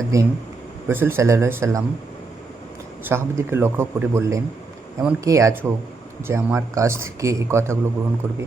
একদিন রসুল সাল্লাহ সাল্লাম সাহাবিদেরকে লক্ষ্য করে বললেন, এমন কে আছো যে আমার কাছ থেকে এই কথাগুলো গ্রহণ করবে?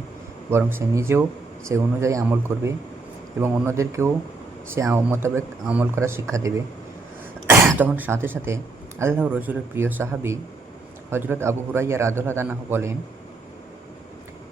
বরং সে নিজেও সে অনুযায়ী আমল করবে এবং অন্যদেরকেও সে মোতাবেক আমল করার শিক্ষা দেবে। তখন সাথে সাথে আল্লাহ রসুলের প্রিয় সাহাবি হজরত আবু হুরাইয়া রাদুল্লাহ তানাহ বলেন,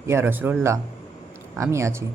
ইয়া রসুল্লাহ আমি আছি।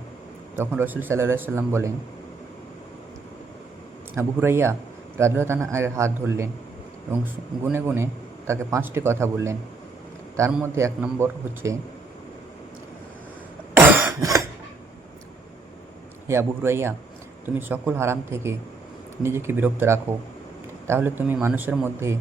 তখন রসুল সাল্লাহ সাল্লাম বলেন আবু হুরাইয়া রাজুল্লাহ এর হাত ধরলেন এবং গুনে গুনে তাকে পাঁচটি কথা বললেন। তার মধ্যে এক নম্বর হচ্ছে, হে আবু হুরাইয়া, তুমি সকল হারাম থেকে নিজেকে বিরক্ত রাখো। তাহলে তুমি মানুষের মধ্যে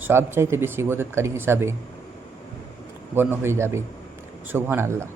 সবচাইতে বেশি ইবাদতকারী হিসাবে গণ্য হয়ে যাবে। সোহান আল্লাহ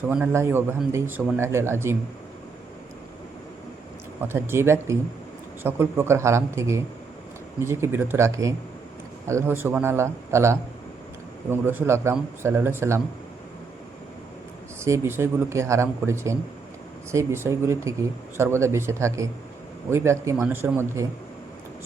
সোহান আল্লাহ ওবাহামদেহি সোহান আল্লাহ আজিম অর্থাৎ যে ব্যক্তি সকল প্রকার হারাম থেকে নিজেকে বিরত রাখে, আল্লাহ সুবান আল্লাহ তালা এবং রসুল আকরাম সাল্লাহ সাল্লাম সেই বিষয়গুলোকে হারাম করেছেন, সেই বিষয়গুলি থেকে সর্বদা বেঁচে থাকে। ওই ব্যক্তি মানুষের মধ্যে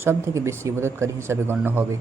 সব থেকে বেশি ইবাদতকারী হিসাবে গণ্য হবে।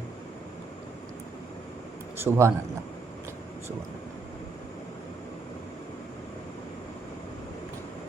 সুবহান আল্লাহ সুবহান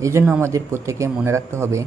এই জন্য আমাদের প্রত্যেকে মনে রাখতে হবে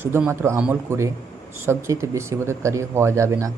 শুধুমাত্র আমল করে সবচেয়ে বেশি ইবাদতকারী হওয়া যাবে না।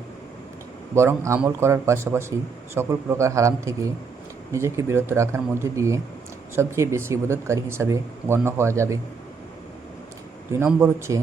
বরং আমল করার পাশাপাশি সকল প্রকার হারাম থেকে নিজেকে বিরত রাখার মধ্যে দিয়ে সবচেয়ে বেশি ইবাদতকারী হিসাবে গণ্য হওয়া যাবে। দুই নম্বর হচ্ছে,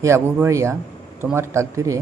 হে আবু হুরাইয়া তোমার তাকদিরে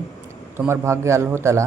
তোমার ভাগ্যে আল্লাহ তালা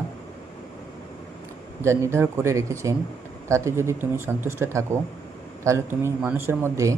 যা নির্ধারণ করে রেখেছেন, তাতে যদি তুমি সন্তুষ্ট থাকো তাহলে তুমি মানুষের মধ্যে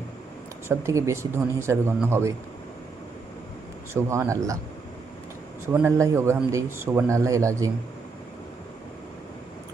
সবথেকে বেশি ধনী হিসাবে গণ্য হবে। সুবহান আল্লাহ সুবান আল্লাহি ওবাহামদি সুবান আল্লাহ আজিম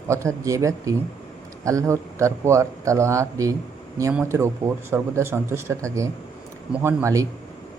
অর্থাৎ যে ব্যক্তি আল্লাহ তারপর তালাদি নিয়ামতের ওপর সর্বদা সন্তুষ্ট থাকে, মহান মালিক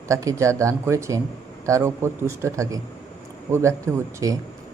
তাকে যা দান করেছেন তার ওপর তুষ্ট থাকে। ও ব্যক্তি হচ্ছে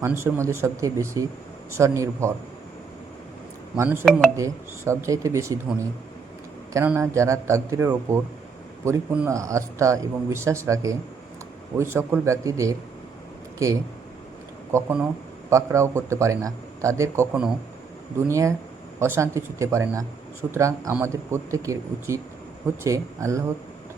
মানুষের মধ্যে সবথেকে বেশি স্বনির্ভর। মানুষের মধ্যে সবচাইতে বেশি ধনী। কেননা যারা তাকদিরের ওপর পরিপূর্ণ আস্থা এবং বিশ্বাস রাখে, ওই সকল ব্যক্তিদেরকে কখনো পাকড়াও করতে পারে না। তাদের কখনো দুনিয়ায় অশান্তি ছুতে পারে না। সুতরাং আমাদের প্রত্যেকের উচিত হচ্ছে আল্লাহ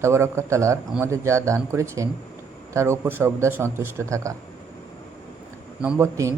তাবারকাতালার আমাদের যা দান করেছেন, তার ওপর সর্বদা সন্তুষ্ট থাকা। নম্বর তিন,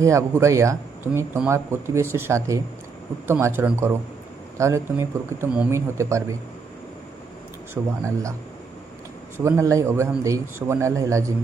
হে আবু হুরাইয়া তুমি তোমার প্রতিবেশীর সাথে উত্তম আচরণ করো, তাহলে তুমি প্রকৃত মমিন হতে পারবে। সুবান আল্লাহ সুবান আল্লাহ ওবাহামদেই সুবান আল্লাহ লাজিম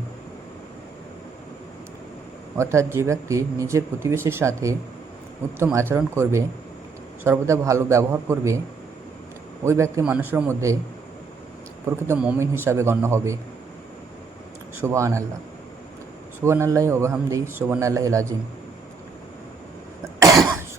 অর্থাৎ যে ব্যক্তি নিজের প্রতিবেশীর সাথে উত্তম আচরণ করবে, সর্বদা ভালো ব্যবহার করবে, ওই ব্যক্তি মানুষের মধ্যে প্রকৃত মমিন হিসাবে গণ্য হবে। সুবান আল্লাহ সুবান আল্লাহ ওবাহামদেই সুবান আল্লাহ লাজিম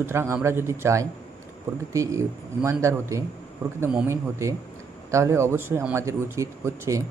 সুতরাং আমরা যদি চাই প্রকৃতি ইমানদার হতে, প্রকৃত মমিন হতে, তাহলে অবশ্যই আমাদের উচিত হচ্ছে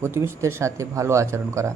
প্রতিবেশীদের সাথে ভালো আচরণ করা।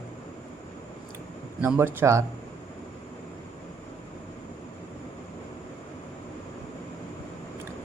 নম্বর চার।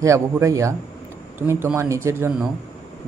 হে আবু তুমি তোমার নিজের জন্য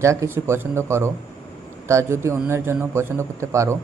যা কিছু পছন্দ করো, তা যদি অন্যের জন্য পছন্দ করতে পারো,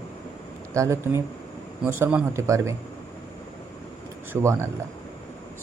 তাহলে তুমি মুসলমান হতে পারবে। সুবান আল্লাহ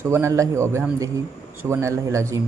সুবান আল্লাহি অবেহামদেহি সুবান আল্লাহি লাজিম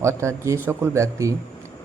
অর্থাৎ যে সকল ব্যক্তি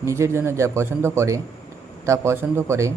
নিজের জন্য যা পছন্দ করে, তা পছন্দ করে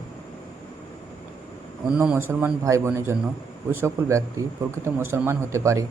অন্য মুসলমান ভাই বোনের জন্য ওই সকল ব্যক্তি প্রকৃত মুসলমান হতে পারে।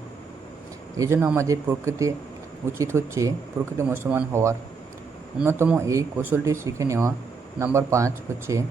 এই জন্য আমাদের প্রকৃতি উচিত হচ্ছে প্রকৃত মুসলমান হওয়ার। অন্যতম এই কৌশলটি শিখে নেওয়া। নাম্বার পাঁচ হচ্ছে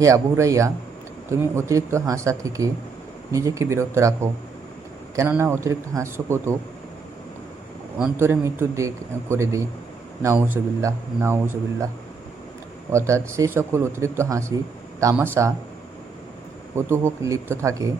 হে আবু তুমি অতিরিক্ত হাসা থেকে নিজেকে বিরত রাখো। কেননা অতিরিক্ত হাস্যকৌতুক অন্তরে মৃত্যু দিক করে দেয় নাউজবিল্লাহ নাউজবিল্লাহ। অর্থাৎ সেই সকল অতিরিক্ত হাসি, তামাশা, কৌতূহক লিপ্ত থাকে,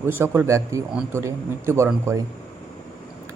ওই সকল ব্যক্তি অন্তরে মৃত্যুবরণ করে।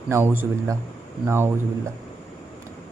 নাউজবিল্লাহ নাউজবিল্লাহ।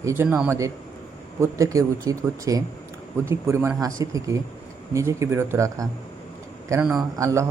এই জন্য আমাদের প্রত্যেকের উচিত হচ্ছে অধিক পরিমাণ হাসি থেকে নিজেকে বিরত রাখা। কেননা আল্লাহ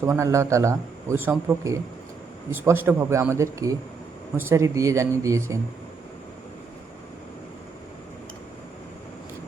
সুবান আল্লাহ তালা ওই সম্পর্কে স্পষ্টভাবে আমাদেরকে হুঁশিয়ারি দিয়ে জানিয়ে দিয়েছেন।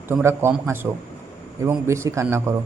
তোমরা কম হাসো এবং বেশি কান্না করো।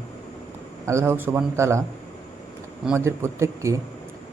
আল্লাহ সুবান তালা আমাদের প্রত্যেককে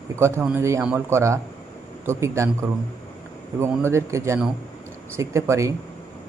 এ কথা অনুযায়ী আমল করা তৌফিক দান করুন এবং অন্যদেরকে যেন শিখতে পারি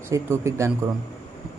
সেই তৌফিক দান করুন।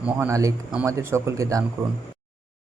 মহান আলিক আমাদের সকলকে দান করুন।